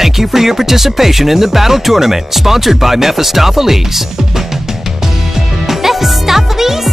Thank you for your participation in the battle tournament, sponsored by Mephistopheles. Mephistopheles?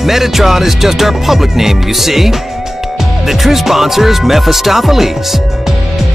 Metatron is just our public name, you see. The true sponsor is Mephistopheles,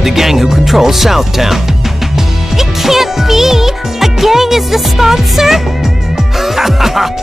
the gang who controls Southtown. It can't be! A gang is the sponsor?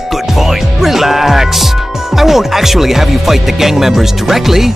Good point. Relax. I won't actually have you fight the gang members directly.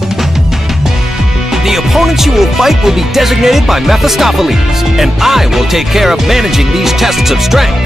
The opponents you will fight will be designated by Mephistopheles, and I will take care of managing these tests of strength.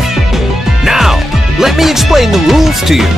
Now, let me explain the rules to you.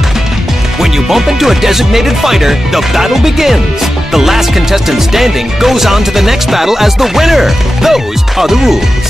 When you bump into a designated fighter, the battle begins. The last contestant standing goes on to the next battle as the winner. Those are the rules.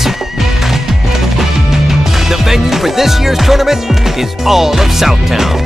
The venue for this year's tournament is all of Southtown.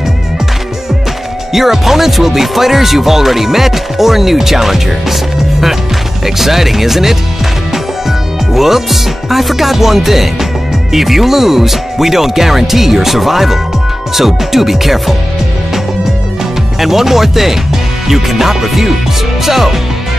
Your opponents will be fighters you've already met or new challengers. Exciting, isn't it? Whoops, I forgot one thing. If you lose, we don't guarantee your survival. So do be careful. And one more thing, you cannot refuse. So,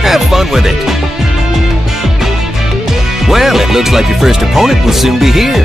have fun with it. Well, it looks like your first opponent will soon be here.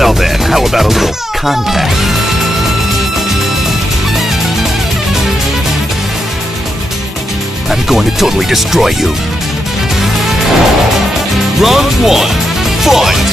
Well then, how about a little contact? I'm going to totally destroy you. Round one, fight!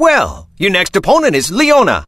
Well, your next opponent is Leona.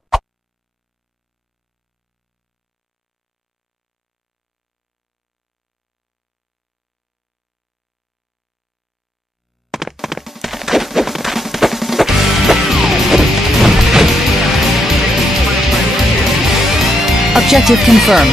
Objective confirmed.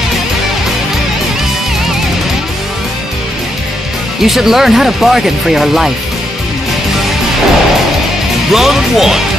You should learn how to bargain for your life. Round one,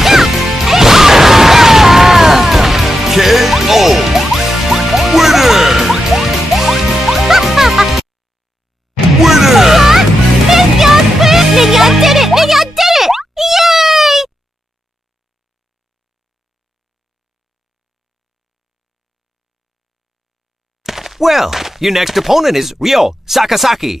Well, your next opponent is Ryo Sakazaki.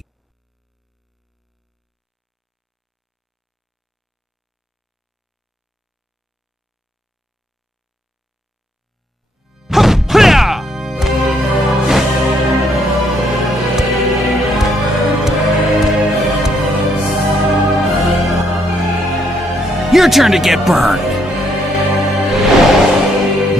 Your turn to get burned.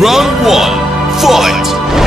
Round one, fight!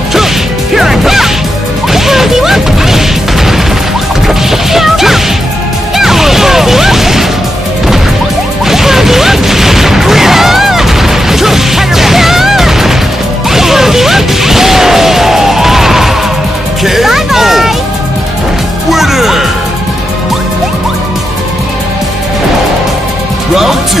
Round two.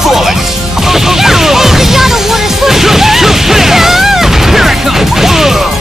Fight! Here I come.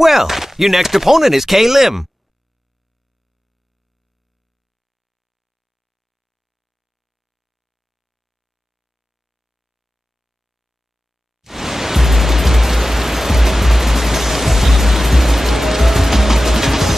Well, your next opponent is Chae Lim.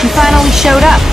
You finally showed up.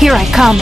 Here I come.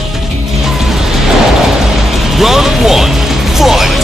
Round one. Fight!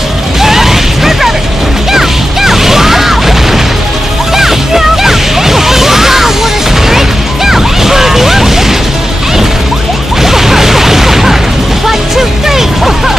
One, two,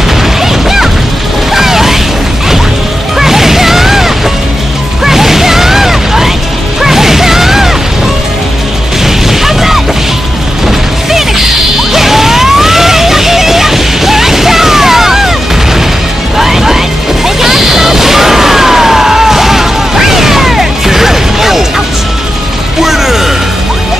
three!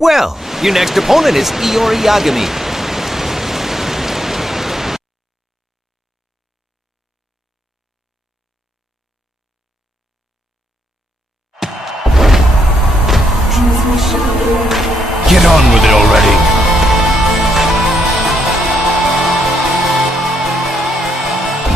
Well, your next opponent is Iori Yagami. Get on with it already.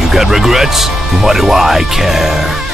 You got regrets? What do I care?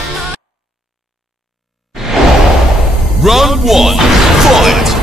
Round one. Fight!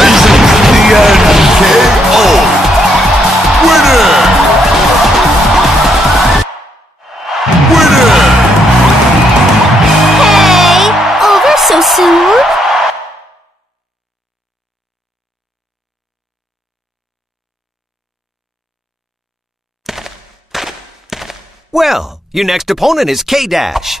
Well, your next opponent is K Dash.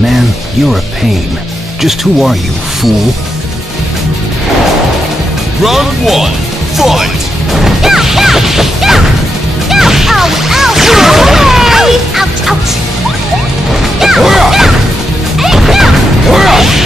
Man, you're a pain. Just who are you, fool? Round one, fight! Ouch! Yeah! Yeah! Yeah! Yeah!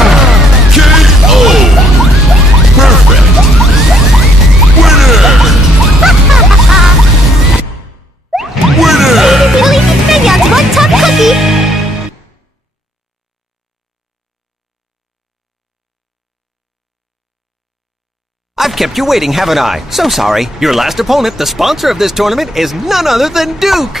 Kept you waiting, haven't I? So sorry. Your last opponent, the sponsor of this tournament, is none other than Duke.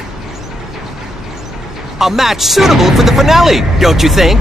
A match suitable for the finale, don't you think?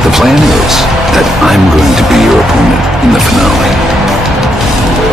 The plan is that I'm going to be your opponent in the finale.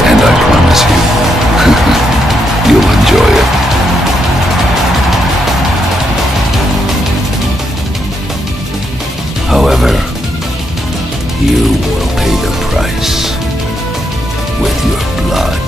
And I promise you, you'll enjoy it. However, you will pay the price with your blood.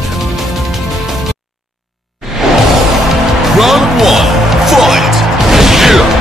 Round one, fight!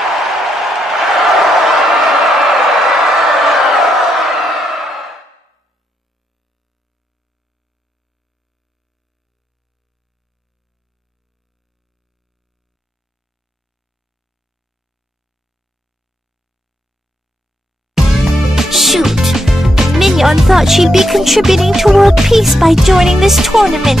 Thought she'd be contributing to world peace by joining this tournament.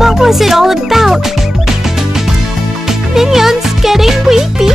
What was it all about? Mignon's getting weepy.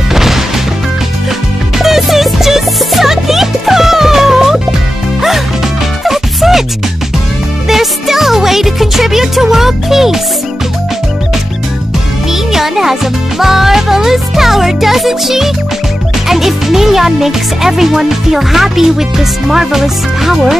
Mignon makes everyone feel happy with this marvelous power,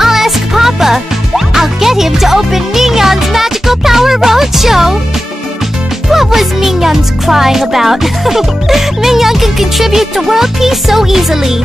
I'll ask Papa. I'll get him to open Mignon's Magical Power Roadshow. What was Mignon's crying about? Mignon can contribute to world peace so easily.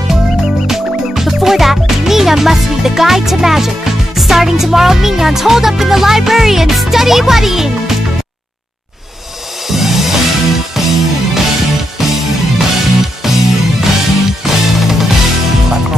Before that, Mignon must read the Guide to Magic. Starting tomorrow, Mignon's holed up in the library and study buddying.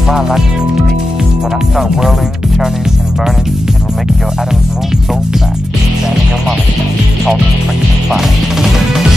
Microbiological speaking, when I start whirling, turning, and burning, it will make your atoms move so fast, expanding your molecules, causing friction fire.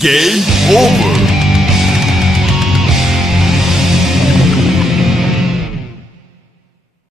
Game over.